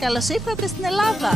Καλώς ήρθατε στην Ελλάδα.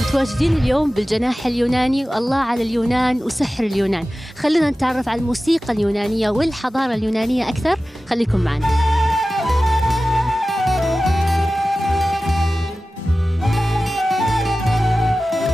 متواجدين اليوم بالجناح اليوناني والله على اليونان وسحر اليونان خلونا نتعرف على الموسيقى اليونانية والحضارة اليونانية أكثر خليكم معنا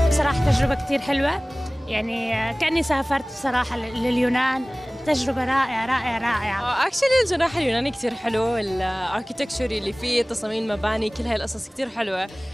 بصراحة تجربة كتير حلوة يعني كأني سافرت بصراحة لليونان. تجربة رائعة رائعة رائعة. actually الجناح اليوناني كثير حلو ال architecture اللي فيه تصاميم مباني كل هاي القصص كثير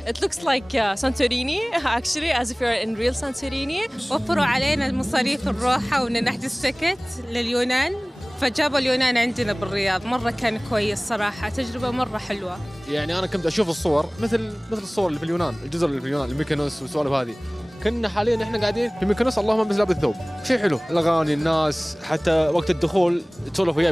it looks like uh, Santorini. Actually as if you're in real Santorini. وفروا علينا المصاريف الروحة وإن نحجز ticket لليونان. فجابوا اليونان عندنا بالرياض مرة كان كويس صراحة تجربة مرة حلوة. يعني أنا كنت أشوف الصور مثل مثل الصور اللي في اليونان الجزر اللي في اليونان الميكونوس والسوالف هذه. كنا حاليا إحنا قاعدين في ميكونوس اللهم بس لابس ثوب شيء حلو. الأغاني الناس حتى وقت الدخول تسولف وياي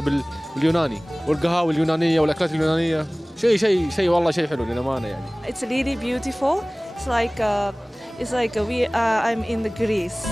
بال- باليوناني والقهاوي اليونانية والأكلات اليونانية. شيء شيء شيء والله شيء حلو للأمانة يعني. It's really beautiful. It's like uh, it's like we uh, I'm in the Greece.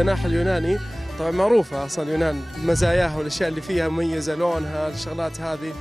الجناح اليوناني. طبعا معروفة أصلا اليونان مزاياها والأشياء اللي فيها مميزة لونها الشغلات هذه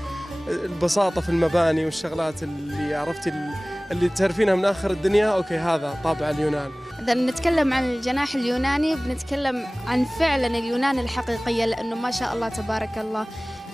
البساطة في المباني والشغلات اللي عرفتي ال- اللي تعرفينها من آخر الدنيا. أوكي هذا طابع اليونان. إذا نتكلم عن الجناح اليوناني بنتكلم عن فعلا اليونان الحقيقية لأنه ما شاء الله تبارك الله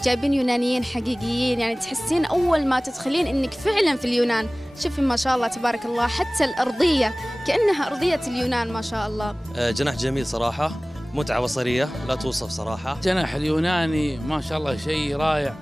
جايبين يونانيين حقيقيين يعني تحسين أول ما تدخلين إنك فعلا في اليونان. شوفي ما شاء الله تبارك الله حتى الأرضية كأنها أرضية اليونان ما شاء الله. آه، جناح جميل صراحة متعة بصرية لا توصف صراحة. الجناح اليوناني ما شاء الله شيء رائع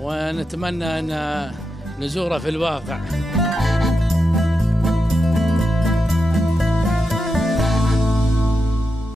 ونتمنى أن نزوره في الواقع.